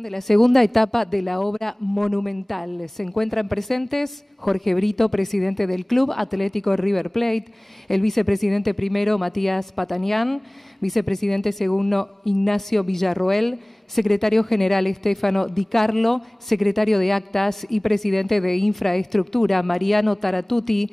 de la segunda etapa de la obra monumental. Se encuentran presentes Jorge Brito, presidente del Club Atlético River Plate, el vicepresidente primero Matías Patanián, vicepresidente segundo Ignacio Villarroel, secretario general Estefano Di Carlo, secretario de Actas y presidente de Infraestructura Mariano Taratuti,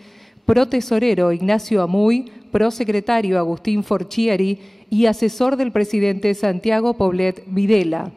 protesorero Ignacio Amuy, prosecretario Agustín Forchieri y asesor del presidente Santiago Poblet Videla.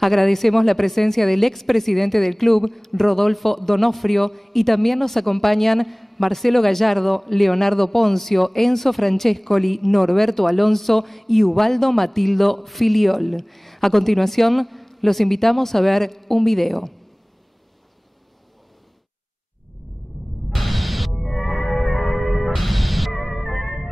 Agradecemos la presencia del expresidente del club, Rodolfo Donofrio, y también nos acompañan Marcelo Gallardo, Leonardo Poncio, Enzo Francescoli, Norberto Alonso y Ubaldo Matildo Filiol. A continuación, los invitamos a ver un video.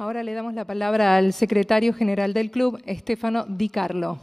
Ahora le damos la palabra al secretario general del club, Estefano Di Carlo.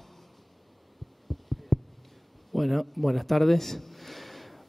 Bueno, buenas tardes.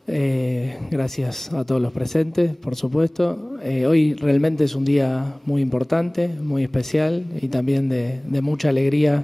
Eh, gracias a todos los presentes, por supuesto. Eh, hoy realmente es un día muy importante, muy especial y también de, mucha alegría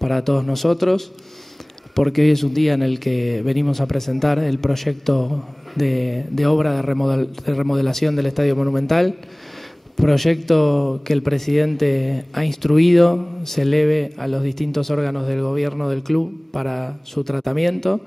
para todos nosotros, porque hoy es un día en el que venimos a presentar el proyecto de, obra de remodelación del Estadio Monumental proyecto que el presidente ha instruido se eleve a los distintos órganos del gobierno del club para su tratamiento.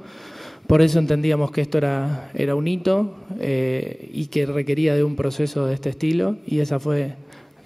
Por eso entendíamos que esto era, era un hito eh, y que requería de un proceso de este estilo y esa fue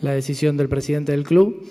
la decisión del presidente del club,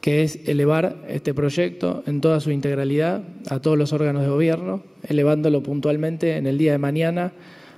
que es elevar este proyecto en toda su integralidad a todos los órganos de gobierno, elevándolo puntualmente en el día de mañana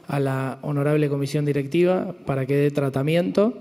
a la honorable comisión directiva para que dé tratamiento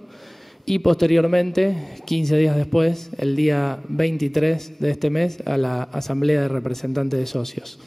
y posteriormente, 15 días después, el día 23 de este mes, a la Asamblea de Representantes de Socios.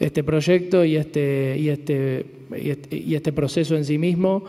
Este proyecto y este, y este, y este, este proceso en sí mismo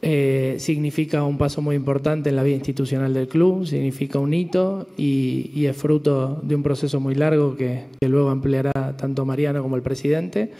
eh, significa un paso muy importante en la vida institucional del club, significa un hito y, es fruto de un proceso muy largo que, luego ampliará tanto Mariano como el presidente.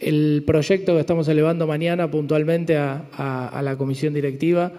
El proyecto que estamos elevando mañana puntualmente a la comisión directiva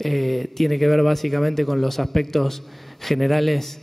eh, tiene que ver básicamente con los aspectos generales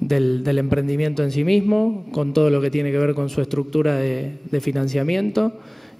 del, emprendimiento en sí mismo, con todo lo que tiene que ver con su estructura de, financiamiento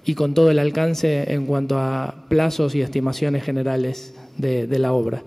y con todo el alcance en cuanto a plazos y estimaciones generales de, la obra.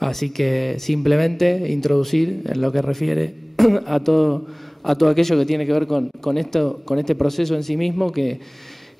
Así que simplemente introducir en lo que refiere a todo, a todo aquello que tiene que ver con, con, esto, con este proceso en sí mismo que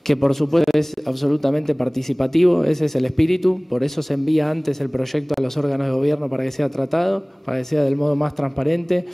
que por supuesto es absolutamente participativo, ese es el espíritu, por eso se envía antes el proyecto a los órganos de gobierno para que sea tratado, para que sea del modo más transparente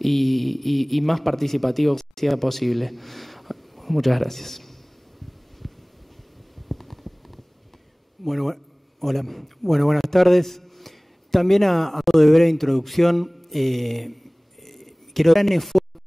y, más participativo que sea posible. Muchas gracias. Bueno, hola. Bueno, buenas tardes. También a, a modo de breve introducción, eh, quiero dar un esfuerzo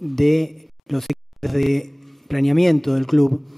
de los equipos de planeamiento del club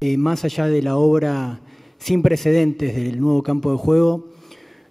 eh, más allá de la obra sin precedentes del nuevo campo de juego,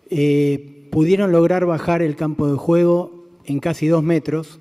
eh, pudieron lograr bajar el campo de juego en casi dos metros,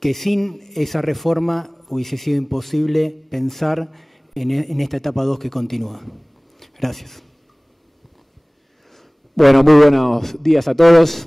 que sin esa reforma hubiese sido imposible pensar en, en esta etapa 2 que continúa. Gracias. Bueno, muy buenos días a todos.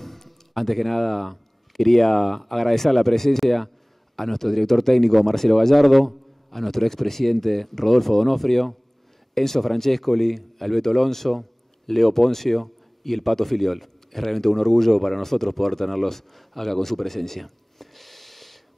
Antes que nada, quería agradecer la presencia a nuestro director técnico Marcelo Gallardo, a nuestro expresidente Rodolfo Donofrio, Enzo Francescoli, Alberto Alonso, Leo Poncio y el Pato Filiol. Es realmente un orgullo para nosotros poder tenerlos acá con su presencia.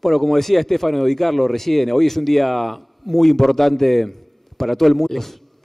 Bueno, como decía Estefano Di Carlo recién, hoy es un día muy importante para todo el mundo.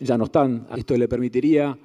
ya no están. Esto le permitiría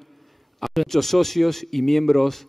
a muchos socios y miembros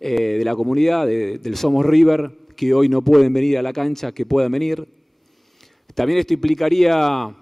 eh, de la comunidad del Somos River que hoy no pueden venir a la cancha, que puedan venir. También esto implicaría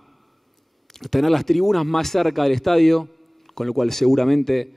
tener las tribunas más cerca del estadio, con lo cual seguramente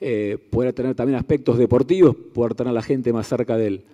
eh, tener también aspectos deportivos, poder tener a la gente más cerca de,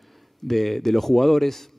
de los jugadores.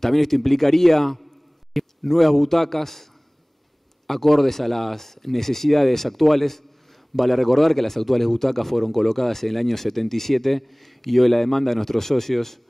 También esto implicaría nuevas butacas acordes a las necesidades actuales. Vale recordar que las actuales butacas fueron colocadas en el año 77 y hoy la demanda de nuestros socios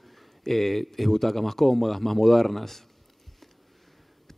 eh, es butacas más cómodas, más modernas.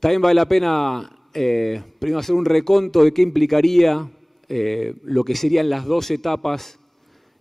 También vale la pena eh, primero hacer un reconto de qué implicaría eh, lo que serían las dos etapas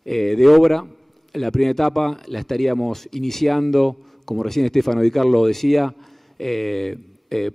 de obra. La primera etapa la estaríamos iniciando, como recién Estefano Di Carlo decía,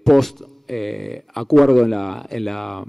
post acuerdo en la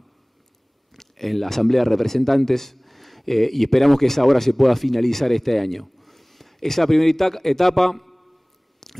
Asamblea de Representantes y esperamos que esa obra se pueda finalizar este año. Esa primera etapa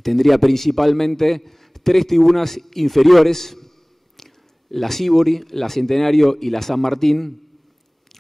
tendría principalmente tres tribunas inferiores, la Sibori, la Centenario y la San Martín,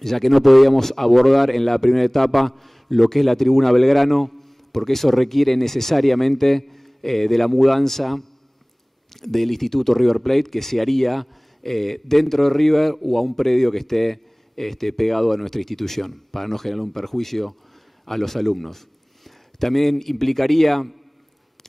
ya que no podíamos abordar en la primera etapa lo que es la tribuna Belgrano, porque eso requiere necesariamente eh, de la mudanza del Instituto River Plate, que se haría eh, dentro de River o a un predio que esté este, pegado a nuestra institución, para no generar un perjuicio a los alumnos. También implicaría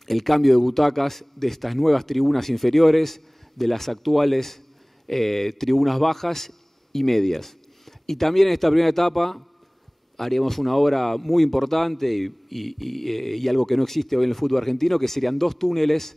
el cambio de butacas de estas nuevas tribunas inferiores, de las actuales eh, tribunas bajas y medias. Y también en esta primera etapa haríamos una obra muy importante y, eh, algo que no existe hoy en el fútbol argentino, que serían dos túneles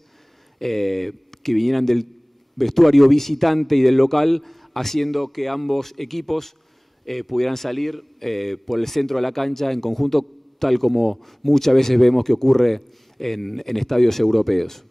eh, que vinieran del vestuario visitante y del local, haciendo que ambos equipos pudieran salir por el centro de la cancha en conjunto, tal como muchas veces vemos que ocurre en, estadios europeos.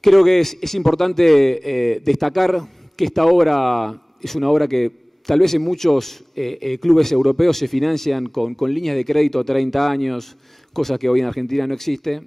Creo que es, importante eh, destacar que esta obra es una obra que tal vez en muchos eh, eh, clubes europeos se financian con, líneas de crédito a 30 años, cosa que hoy en Argentina no existe,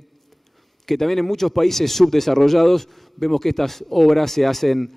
que también en muchos países subdesarrollados vemos que estas obras se hacen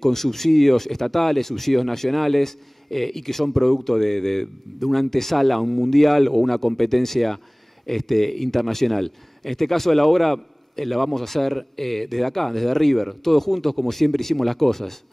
con subsidios estatales, subsidios nacionales, y que son producto de, de, una antesala a un mundial o una competencia este, internacional. En este caso de la obra eh, la vamos a hacer eh, desde acá, desde River, todos juntos como siempre hicimos las cosas,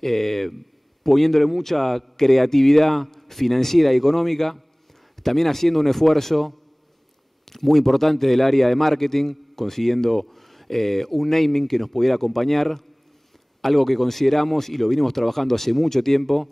eh, poniéndole mucha creatividad financiera y económica, también haciendo un esfuerzo muy importante del área de marketing, consiguiendo un naming que nos pudiera acompañar, algo que consideramos y lo vinimos trabajando hace mucho tiempo,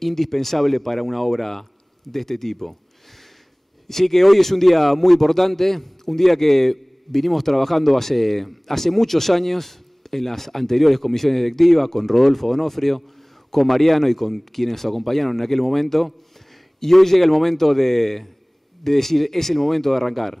indispensable para una obra de este tipo. Sí que hoy es un día muy importante, un día que vinimos trabajando hace, hace muchos años en las anteriores comisiones directivas, con Rodolfo Donofrio, con Mariano y con quienes acompañaron en aquel momento. Y hoy llega el momento de, decir, es el momento de arrancar.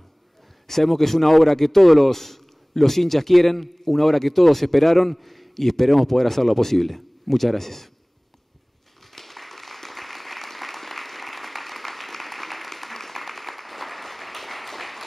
Sabemos que es una obra que todos los, los hinchas quieren, una obra que todos esperaron y esperemos poder hacerlo posible. Muchas gracias.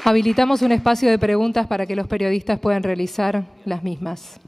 Habilitamos un espacio de preguntas para que los periodistas puedan realizar las mismas.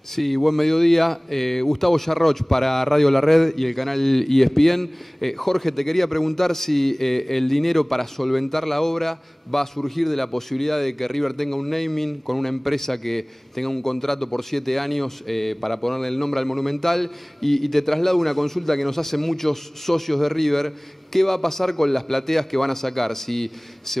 Sí, buen mediodía. Eh, Gustavo Yarroch para Radio La Red y el canal ESPN. Eh, Jorge, te quería preguntar si eh, el dinero para solventar la obra va a surgir de la posibilidad de que River tenga un naming con una empresa que tenga un contrato por siete años para ponerle el nombre al Monumental. Y, y te traslado una consulta que nos hacen muchos socios de River. ¿Qué va a pasar con las plateas que van a sacar? Si se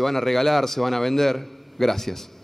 van a regalar, se van a vender. Gracias.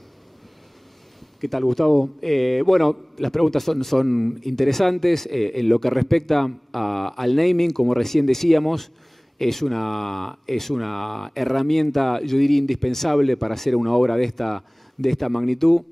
¿Qué tal, Gustavo? Eh, bueno, las preguntas son, interesantes. Eh, en lo que respecta al naming, como recién decíamos, es una, es una herramienta, yo diría, indispensable para hacer una obra de esta, de esta magnitud.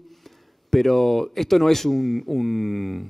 Pero esto no es una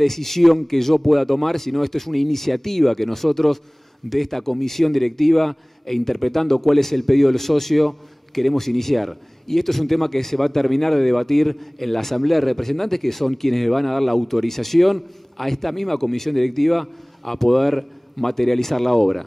decisión que yo pueda tomar, sino esto es una iniciativa que nosotros de esta comisión directiva e interpretando cuál es el pedido del socio queremos iniciar. Y esto es un tema que se va a terminar de debatir en la Asamblea de Representantes, que son quienes van a dar la autorización a esta misma comisión directiva a poder materializar la obra.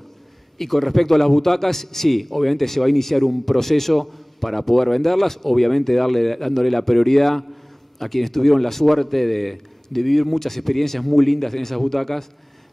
Y con respecto a las butacas, sí, obviamente se va a iniciar un proceso para poder venderlas, obviamente dándole la prioridad a quienes tuvieron la suerte de vivir muchas experiencias muy lindas en esas butacas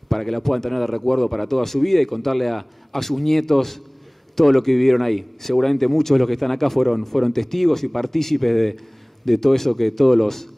para que las puedan tener de recuerdo para toda su vida y contarle a, sus nietos todo lo que vivieron ahí. Seguramente muchos de los que están acá fueron, fueron testigos y partícipes de, todo eso que todos los,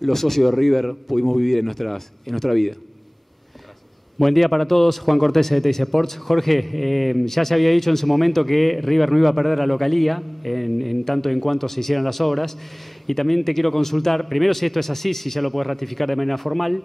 los socios de River pudimos vivir en, nuestras, en nuestra vida. Buen día para todos, Juan Cortés de Teis Sports. Jorge, eh, ya se había dicho en su momento que River no iba a perder la localía en, tanto en cuanto se hicieran las obras. Y también te quiero consultar, primero si esto es así, si ya lo puedes ratificar de manera formal.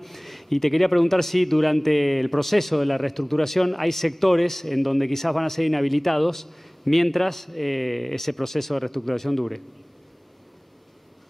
Y te quería preguntar si durante el proceso de la reestructuración hay sectores en donde quizás van a ser inhabilitados mientras eh, ese proceso de reestructuración dure.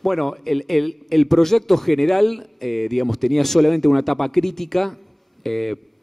Bueno, el, proyecto general, eh, digamos, tenía solamente una etapa crítica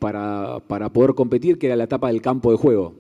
para, poder competir, que era la etapa del campo de juego.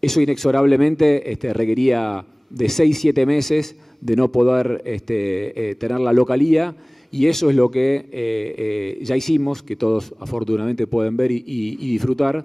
Eso inexorablemente este, requería de 6-7 meses de no poder este, eh, tener la localía y eso es lo que eh, eh, ya hicimos, que todos afortunadamente pueden ver y, disfrutar,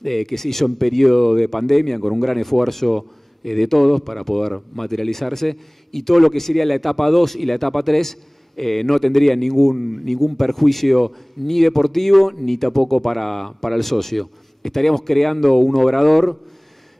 que se hizo en periodo de pandemia con un gran esfuerzo de todos para poder materializarse y todo lo que sería la etapa 2 y la etapa 3 eh, no tendría ningún, ningún perjuicio ni deportivo ni tampoco para, el socio. Estaríamos creando un obrador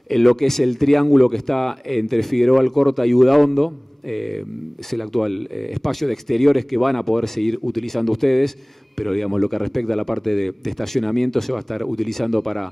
en lo que es el triángulo que está entre Figueroa Alcorta y Udaondo, eh, es el actual eh, espacio de exteriores que van a poder seguir utilizando ustedes, pero digamos lo que respecta a la parte de, estacionamiento se va a estar utilizando para,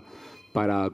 para,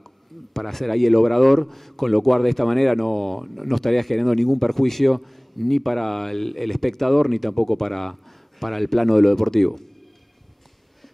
para, hacer ahí el obrador, con lo cual de esta manera no, no estaría generando ningún perjuicio ni para el, espectador ni tampoco para, para el plano de lo deportivo.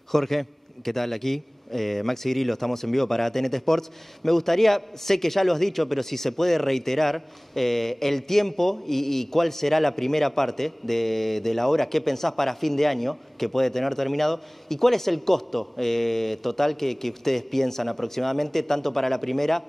Jorge, ¿qué tal aquí? Eh, Maxi Grillo, estamos en vivo para TNT Sports. Me gustaría, sé que ya lo has dicho, pero si se puede reiterar eh, el tiempo y, cuál será la primera parte de, la obra, qué pensás para fin de año que puede tener terminado y cuál es el costo eh, total que, ustedes piensan aproximadamente, tanto para la primera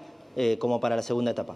como para la segunda etapa.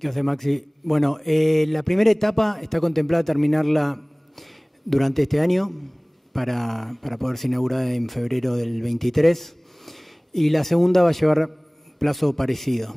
¿Qué hace Maxi? Bueno, la primera etapa está contemplada terminarla durante este año para, para poder ser inaugurada en febrero del 23 y la segunda va a llevar plazo parecido.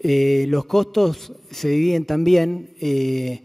Eh, los costos se dividen también, eh,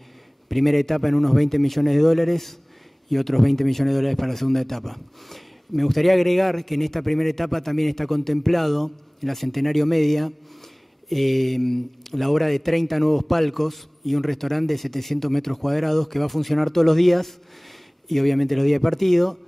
primera etapa en unos 20 millones de dólares y otros 20 millones de dólares para la segunda etapa. Me gustaría agregar que en esta primera etapa también está contemplado, en la Centenario Media, eh, la obra de 30 nuevos palcos y un restaurante de 700 metros cuadrados que va a funcionar todos los días y obviamente los días de partido,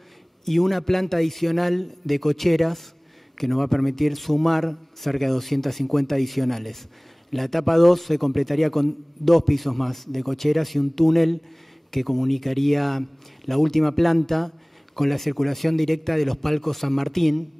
y una planta adicional de cocheras que nos va a permitir sumar cerca de 250 adicionales. La etapa 2 se completaría con dos pisos más de cocheras y un túnel que comunicaría la última planta con la circulación directa de los palcos San Martín,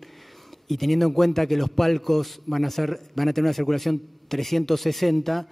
y teniendo en cuenta que los palcos van a, ser, van a tener una circulación 360,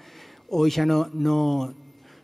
hoy ya no, no,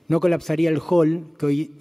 no colapsaría el hall, que hoy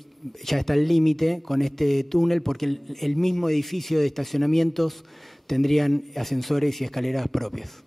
ya está al límite con este túnel, porque el, mismo edificio de estacionamientos tendrían ascensores y escaleras propias.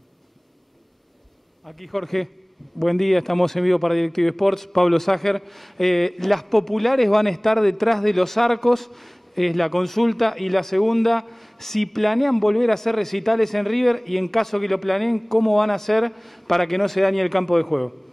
Aquí Jorge. Buen día, estamos en vivo para Directivo Sports. Pablo Ságer. Eh, las populares van a estar detrás de los arcos, es la consulta. Y la segunda, si planean volver a hacer recitales en River y en caso que lo planeen, ¿cómo van a hacer para que no se dañe el campo de juego?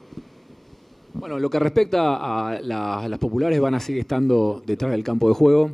Bueno, lo que respecta a las populares van a seguir estando detrás del campo de juego.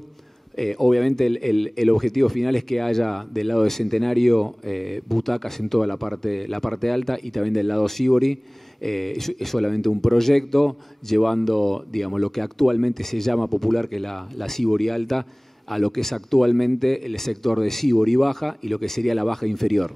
Eh, obviamente el, objetivo final es que haya del lado de Centenario eh, butacas en toda la parte, la parte alta y también del lado Sibori. Eh, es, solamente un proyecto llevando digamos, lo que actualmente se llama popular, que es la, la Sibori alta, a lo que es actualmente el sector de Sibori baja y lo que sería la baja inferior.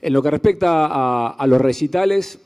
En lo que respecta a, los recitales,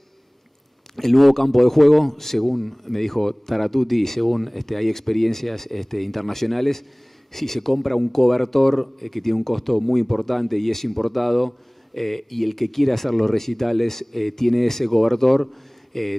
el nuevo campo de juego, según me dijo Taratuti y según este, hay experiencias este, internacionales, si se compra un cobertor eh, que tiene un costo muy importante y es importado, eh, y el que quiera hacer los recitales eh, tiene ese cobertor,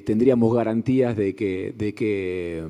tendríamos garantías de que, de, que,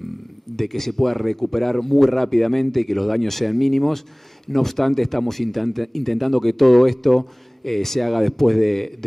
de que se pueda recuperar muy rápidamente y que los daños sean mínimos. No obstante, estamos intentando que todo esto eh, se haga después de,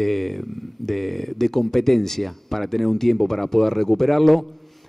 de, competencia para tener un tiempo para poder recuperarlo.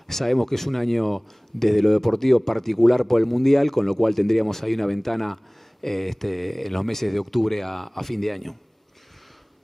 Sabemos que es un año desde lo deportivo particular por el Mundial, con lo cual tendríamos ahí una ventana eh, este, en los meses de octubre a fin de año.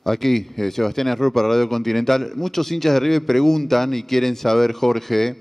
Aquí, eh, Sebastián Arrur para Radio Continental. Muchos hinchas de River preguntan y quieren saber, Jorge,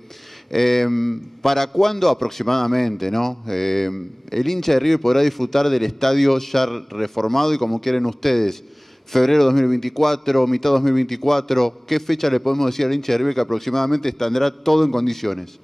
Em, ¿Para cuándo aproximadamente, no? Em, el hincha de River podrá disfrutar del estadio ya reformado y como quieren ustedes. Febrero 2024, mitad 2024. ¿Qué fecha le podemos decir al hincha de River que aproximadamente estará todo en condiciones?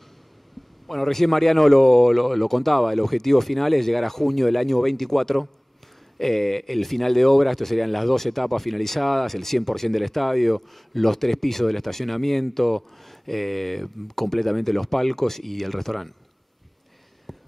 Bueno, recién Mariano lo, contaba, el objetivo final es llegar a junio del año 24. Eh, el final de obra, esto serían las dos etapas finalizadas, el 100% del estadio, los tres pisos del estacionamiento, eh, completamente los palcos y el restaurante.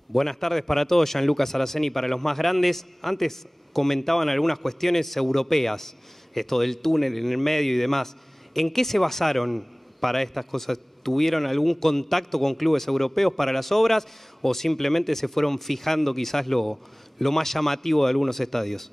Buenas tardes para todos, Gianluca Araceni para los más grandes. Antes comentaban algunas cuestiones europeas, esto del túnel en el medio y demás. ¿En qué se basaron para estas cosas? ¿Tuvieron algún contacto con clubes europeos para las obras o simplemente se fueron fijando quizás lo, más llamativo de algunos estadios?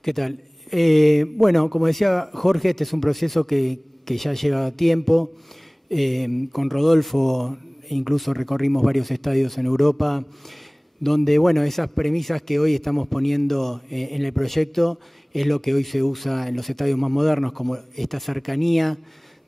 ¿Qué tal? Eh, bueno, como decía Jorge, este es un proceso que, ya lleva tiempo. Eh, con Rodolfo incluso recorrimos varios estadios en Europa, donde, bueno, esas premisas que hoy estamos poniendo eh, en el proyecto es lo que hoy se usa en los estadios más modernos, como esta cercanía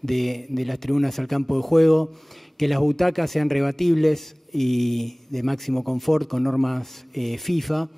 de, las tribunas al campo de juego, que las butacas sean rebatibles y de máximo confort con normas eh, FIFA,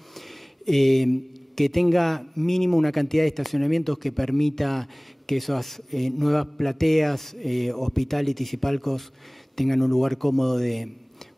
que tenga mínimo una cantidad de estacionamientos que permita que esas eh, nuevas plateas, hospitalities y palcos tengan un lugar cómodo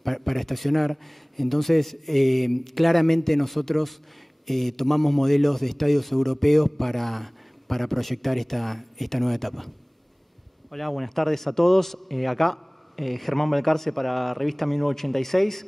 para, estacionar. Entonces, claramente nosotros tomamos modelos de estadios europeos para, para proyectar esta, esta nueva etapa. Hola, buenas tardes a todos. Eh, acá eh, Germán Belcarce para Revista 1986.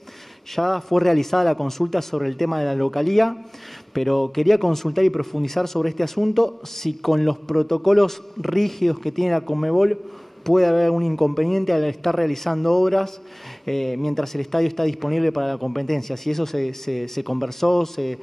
Ya fue realizada la consulta sobre el tema de la localía, pero quería consultar y profundizar sobre este asunto, si con los protocolos rígidos que tiene la Comebol puede haber algún inconveniente al estar realizando obras eh, mientras el estadio está disponible para la competencia. Si eso se, conversó, se,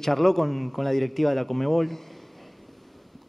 charló con, con la directiva de la Comebol.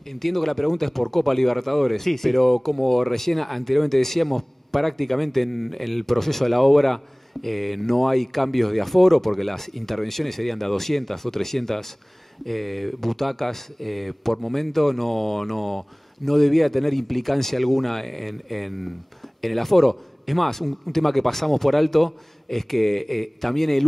Entiendo que la pregunta es por Copa Libertadores, pero como recién anteriormente decíamos, prácticamente en, el proceso de la obra eh, no hay cambios de aforo porque las intervenciones serían de 200 o 300 eh, butacas eh, por momento, no, no, no debía tener implicancia alguna en, el aforo. Es más, un, tema que pasamos por alto es que también el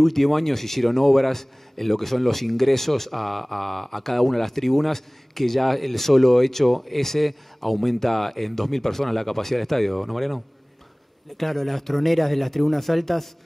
último año se hicieron obras en lo que son los ingresos a, cada una de las tribunas, que ya el solo hecho ese aumenta en 2.000 personas la capacidad del estadio, ¿no, Mariano? Claro, las troneras de las tribunas altas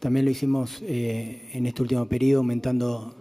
también lo hicimos eh, en este último periodo, aumentando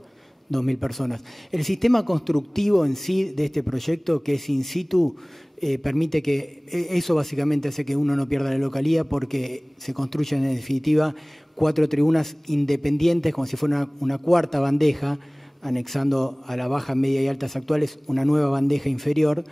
2.000 personas. El sistema constructivo en sí de este proyecto, que es in situ, eh, permite que eh, eso básicamente hace que uno no pierda la localía porque se construyen en definitiva cuatro tribunas independientes, como si fuera una, cuarta bandeja, anexando a la baja, media y altas actuales una nueva bandeja inferior,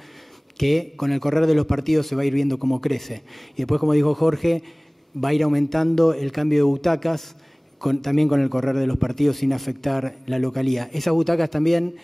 que con el correr de los partidos se va a ir viendo cómo crece. Y después, como dijo Jorge, va a ir aumentando el cambio de butacas, también con el correr de los partidos sin afectar la localía. Esas butacas también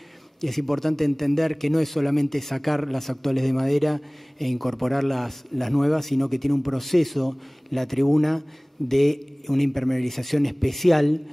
es importante entender que no es solamente sacar las actuales de madera e incorporar las, las nuevas, sino que tiene un proceso la tribuna de una impermeabilización especial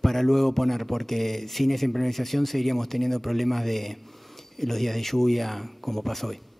para luego poner, porque sin esa impermeabilización seguiríamos teniendo problemas de los días de lluvia como pasó hoy.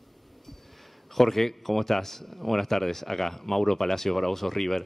Jorge, ¿cómo estás? Buenas tardes. Acá, Mauro Palacio para Osos River.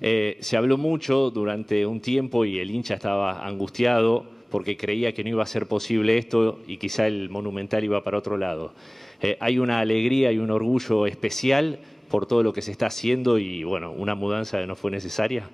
Eh, se habló mucho durante un tiempo y el hincha estaba angustiado porque creía que no iba a ser posible esto y quizá el Monumental iba para otro lado. Eh, hay una alegría y un orgullo especial por todo lo que se está haciendo y bueno, una mudanza no fue necesaria?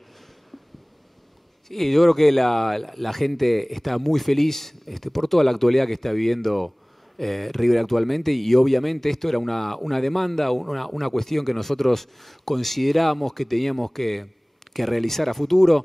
Sí, yo creo que la, gente está muy feliz este, por toda la actualidad que está viviendo eh, River actualmente y obviamente esto era una, demanda, una, cuestión que nosotros consideramos que teníamos que, realizar a futuro.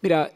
Mira,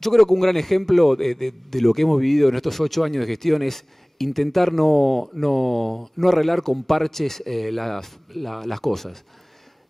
yo creo que un gran ejemplo de, de, lo que hemos vivido en estos ocho años de gestión es intentar no, no, arreglar con parches eh, las, cosas.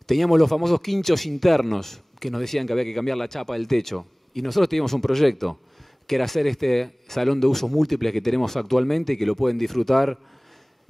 Teníamos los famosos quinchos internos que nos decían que había que cambiar la chapa del techo. Y nosotros teníamos un proyecto, que era hacer este salón de usos múltiples que tenemos actualmente y que lo pueden disfrutar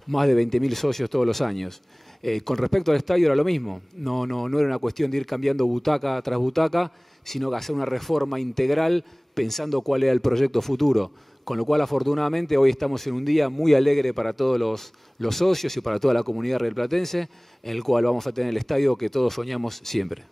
más de 20.000 socios todos los años. Eh, con respecto al estadio era lo mismo, no, no, no era una cuestión de ir cambiando butaca tras butaca, sino que hacer una reforma integral pensando cuál era el proyecto futuro con lo cual afortunadamente hoy estamos en un día muy alegre para todos los, los socios y para toda la comunidad realplatense, en el cual vamos a tener el estadio que todos soñamos siempre.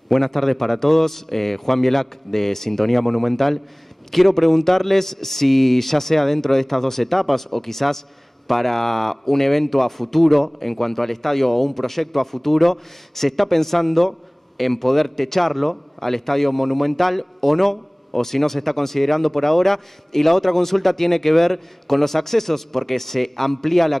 Buenas tardes para todos. Eh, Juan Bielac de Sintonía Monumental. Quiero preguntarles si ya sea dentro de estas dos etapas o quizás para un evento a futuro en cuanto al estadio o un proyecto a futuro, se está pensando en poder techarlo al estadio monumental o no, o si no se está considerando por ahora. Y la otra consulta tiene que ver con los accesos, porque se amplía la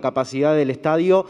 capacidad del estadio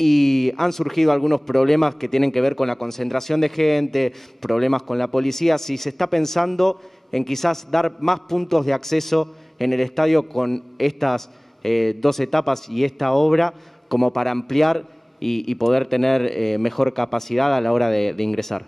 y han surgido algunos problemas que tienen que ver con la concentración de gente, problemas con la policía. Si se está pensando en quizás dar más puntos de acceso en el estadio con estas eh, dos etapas y esta obra como para ampliar y, poder tener eh, mejor capacidad a la hora de, ingresar?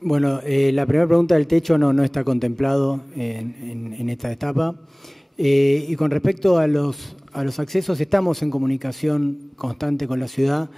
Bueno, eh, la primera pregunta del techo no, no está contemplado en, esta etapa. y con respecto a los, a los accesos, estamos en comunicación constante con la ciudad,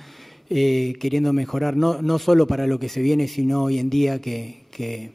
queriendo mejorar, no, no solo para lo que se viene, sino hoy en día que, que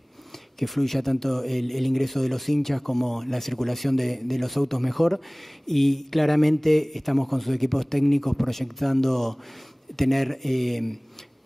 que fluya tanto el, ingreso de los hinchas como la circulación de, los autos mejor. Y claramente estamos con sus equipos técnicos proyectando tener eh,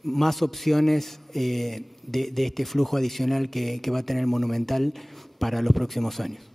más opciones eh, de, este flujo adicional que, va a tener Monumental para los próximos años.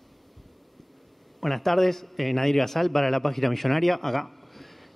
Buenas tardes, eh, Nadir Gazal para la página millonaria, acá.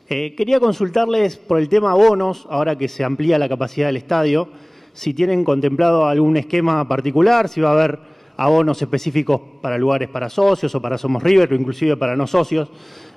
quería consultarles por el tema bonos, ahora que se amplía la capacidad del estadio si tienen contemplado algún esquema particular, si va a haber abonos específicos para lugares para socios o para Somos River o inclusive para no socios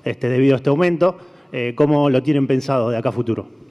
este, debido a este aumento, eh, ¿cómo lo tienen pensado de acá a futuro?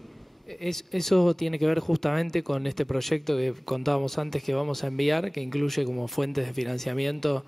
Eso tiene que ver justamente con este proyecto que contábamos antes que vamos a enviar, que incluye como fuentes de financiamiento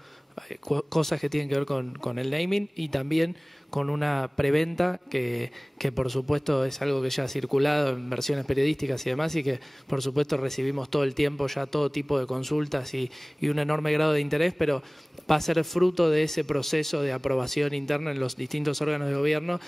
eh, cosas que tienen que ver con, el naming y también con una preventa que, por supuesto es algo que ya ha circulado en versiones periodísticas y demás y que por supuesto recibimos todo el tiempo ya todo tipo de consultas y un enorme grado de interés, pero va a ser fruto de ese proceso de aprobación interna en los distintos órganos de gobierno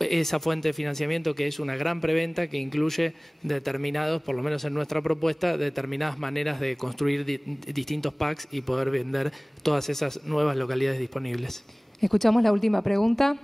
esa fuente de financiamiento que es una gran preventa que incluye determinados, por lo menos en nuestra propuesta, determinadas maneras de construir distintos packs y poder vender todas esas nuevas localidades disponibles. Escuchamos la última pregunta.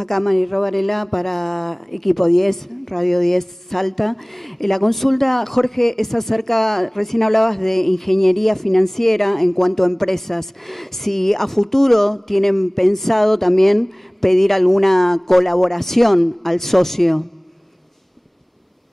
Acá María Varela para Equipo 10, Radio 10 Salta. Eh, la consulta, Jorge, es acerca, recién hablabas de ingeniería financiera en cuanto a empresas. Si a futuro tienen pensado también pedir alguna colaboración al socio.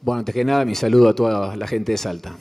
Bueno, antes que nada, mi saludo a toda la gente de Salta.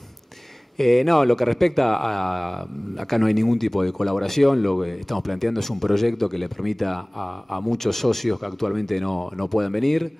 Eh, no, lo que respecta a. Acá no hay ningún tipo de colaboración. Lo que estamos planteando es un proyecto que le permita a, muchos socios que actualmente no, no pueden venir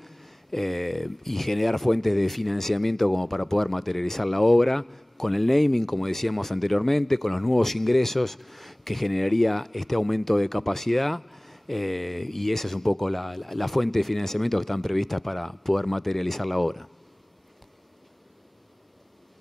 eh, y generar fuentes de financiamiento como para poder materializar la obra con el naming, como decíamos anteriormente, con los nuevos ingresos que generaría este aumento de capacidad. Eh, y esa es un poco la, la fuente de financiamiento que están previstas para poder materializar la obra.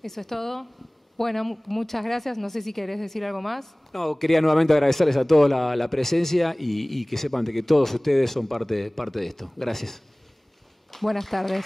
Eso es todo. Bueno, muchas gracias. No sé si querés decir algo más. No, quería nuevamente agradecerles a todos la, presencia y, que sepan que todos ustedes son parte, parte de esto. Gracias. Buenas tardes.